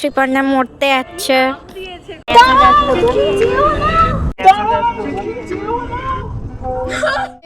শ্রীপর্ণা মরতে যাচ্ছে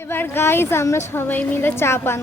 এবার গাইজ আমরা সবাই মিলে চা পান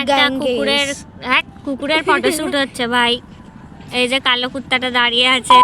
একটা কুকুরের. হ্যাঁ কুকুরের ফটোশুট হচ্ছে ভাই। এই যে কালো কুত্তাটা দাঁড়িয়ে আছে।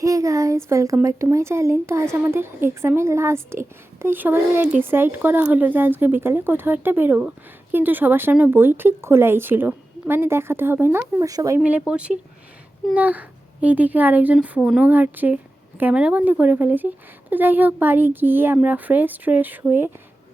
Hey guys welcome back to my channel তো আজ আমাদের এক্সামের লাস্ট ডে তাই সবাই মিলে ডিসাইড করা হলো যে আজকে বিকালে কোথাও একটা বেরোবো। কিন্তু সবার সামনে বই ঠিক খোলাই ছিল। মানে দেখাতে হবে না, আমরা সবাই মিলে পড়ছি। না, এইদিকে আরেকজন ফোনও ঘাটছে। ক্যামেরা বন্দি করে ফেলেছি। তো যাই হোক, বাড়ি গিয়ে আমরা ফ্রেশ ট্রেশ হয়ে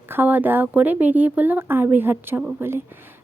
খাওয়া দাওয়া করে বেরিয়ে পড়লাম আরবি ঘাট যাব বলে।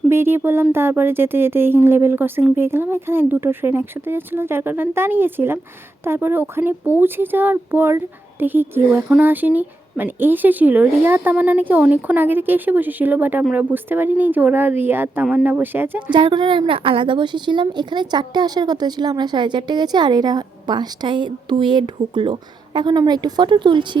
বেরিয়ে পড়লাম, তারপরে যেতে যেতে এখানে লেভেল ক্রসিং পেয়ে গেলাম। এখানে দুটো ট্রেন একসাথে যাচ্ছিল, যার কারণে দাঁড়িয়েছিলাম। তারপরে ওখানে পৌঁছে যাওয়ার পর দেখি কেউ এখনও আসেনি। মানে এসেছিল। রিয়া তামান্না নাকি অনেকক্ষণ আগে থেকে এসে বসেছিল বাট আমরা বুঝতে পারিনি যে ওরা রিয়া তামান্না বসে আছে। যার কারণে আমরা আলাদা বসেছিলাম। এখানে চারটে আসার কথা ছিল আমরা সাড়ে চারটে গেছি আর এরা পাঁচটায় দুয়ে ঢুকলো। এখন আমরা একটু ফটো তুলছি।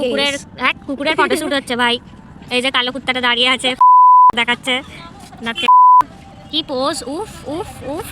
কুকুরের হ্যাঁ কুকুরের ফটোশুট হচ্ছে ভাই। এই যে কালো কুত্তাটা দাঁড়িয়ে আছে দেখাচ্ছে। কি পোজ উফ উফ উফ।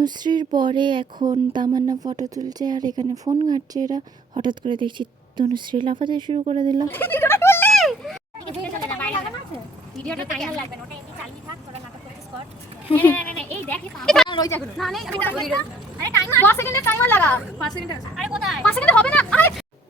তনুশ্রীর পরে এখন তামান্না ফটো তুলছে আর এখানে ফোন ঘাটছে এরা। হঠাৎ করে দেখছি তনুশ্রী লাফাতে শুরু করে দিল।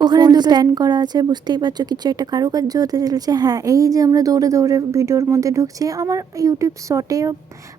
ওখানে দুটো স্ট্যান্ড করা আছে বুঝতেই পারছ কিছু একটা কারুকার্য হতে চলেছে। হ্যাঁ এই যে আমরা দৌড়ে দৌড়ে ভিডিওর মধ্যে ঢুকছি আমার ইউটিউব শর্টে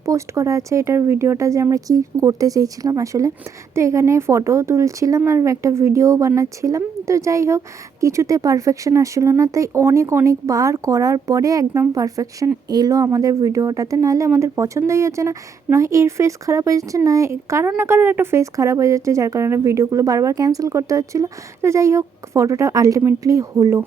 পোস্ট করা আছে, এটার ভিডিওটা যে আমরা কি করতে চেয়েছিলাম আসলে। তো এখানে ফটো তুলছিলাম আর একটা ভিডিও বানাচ্ছিলাম। তো যাই হোক, কিছুতে পারফেকশন আসলো না, তাই অনেক অনেক বার করার পরে একদম পারফেকশন এলো আমাদের ভিডিওটাতে। নাহলে আমাদের পছন্দই হচ্ছে না নয় এর ফেস খারাপ হয়ে যাচ্ছে নয় কারোর না কারোর একটা ফেস খারাপ হয়ে যাচ্ছে, যার কারণে ভিডিওগুলো বারবার ক্যান্সেল করতে হচ্ছিল। তো যাই হোক ফটোটা আলটিমেটলি হলো।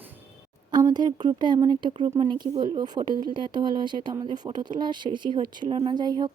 আমাদের গ্রুপটা এমন একটা গ্রুপ মানে কি বলব ফটো তুলতে এত ভালোবাসে তো আমাদের ফটো তোলা আর শেষই হচ্ছিল না যাই হোক।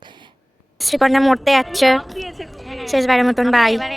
শ্রীপর্ণা মরতে যাচ্ছে। শেষবারের মতন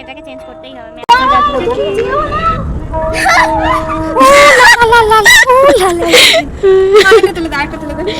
এটাকে চেঞ্জ করতেই হবে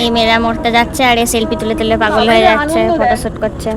এই মেয়েরা মরতে যাচ্ছে আর এ সেলফি তুলে তুলে পাগল হয়ে যাচ্ছে ফটোশুট করছে।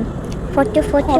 Photo photo.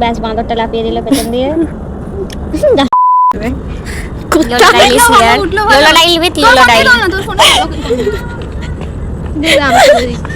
ব্যাস বাঁদরটা লাফিয়ে দিল পেছন দিয়ে। লোলোডাইল is here. লোলোডাইল with লোলোডাইল। তোর ফোনটা দে আমি করে দিচ্ছি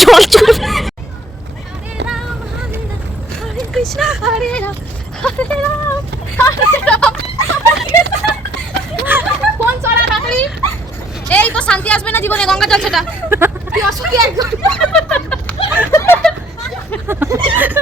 চল চল কৃষ্ণ হরে রাম হরে রাম হরে রাম ফোন ছড়া রাখলি এই তো শান্তি আসবে না জীবনে গঙ্গা জল সেটা তুই অসুখী একদম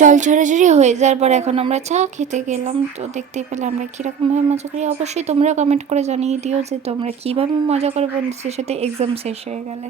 জল ছড়াছড়ি হয়ে যাওয়ার পর এখন আমরা চা খেতে গেলাম। তো দেখতেই পেলে আমরা কীরকমভাবে মজা করি। অবশ্যই তোমরা কমেন্ট করে জানিয়ে দিও যে তোমরা কীভাবে মজা করে বন্ধুদের সাথে। এক্সাম শেষ হয়ে গেলে।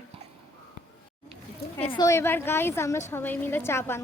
সো এবার গাইস আমরা সবাই মিলে চা পান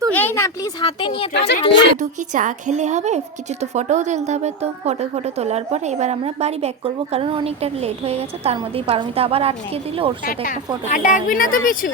তুলি এই না প্লিজ হাতে নিয়ে তো শুধু কি চা খেলে হবে? কিছু তো ফটোও তুলতে হবে। তো ফটো ফটো তোলার পর এবার আমরা বাড়ি ব্যাক করব। কারণ অনেকটা লেট হয়ে গেছে। তার মধ্যেই পারমিতা আবার আটকে দিল। ওর সাথে একটা ফটো আর ডাকবি না তো পিছু।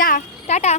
যা টাটা।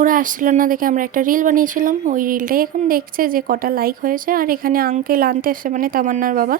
ওরা আসছিল না দেখে আমরা একটা রিল বানিয়েছিলাম। ওই রিলটাই এখন দেখছে যে কটা লাইক হয়েছে আর এখানে আঙ্কেল আনতে এসছে মানে তামান্নার বাবা।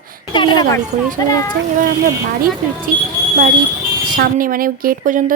রিয়া গাড়ি করেই চলে যাচ্ছে। এবার আমরা বাড়ি ফিরছি। বাড়ির সামনে মানে গেট পর্যন্ত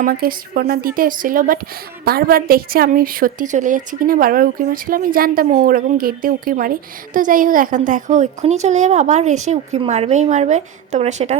আমাকে স্পর্ণা দিতে এসেছিল বাট বারবার দেখছে আমি সত্যি চলে যাচ্ছি কিনা বারবার উকি মারছিল। আমি জানতাম ও ওরকম গেট দিয়ে উকি মারি। তো যাই হোক এখন দেখো এক্ষুনি চলে যাবে আবার এসে উকি মারবেই মারবে। তোমরা সেটা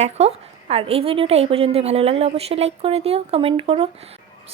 দেখো, আর এই ভিডিওটা এই পর্যন্ত ভালো লাগলে অবশ্যই লাইক করে দিও কমেন্ট করো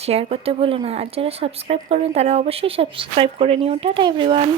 শেয়ার করতে ভুলো না। আর যারা সাবস্ক্রাইব করবেন, তারা অবশ্যই সাবস্ক্রাইব করে নিও। টাটা এভরিওয়ান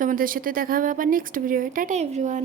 তোমাদের সাথে দেখা হবে আবার নেক্সট ভিডিও টাটা এভরিওয়ান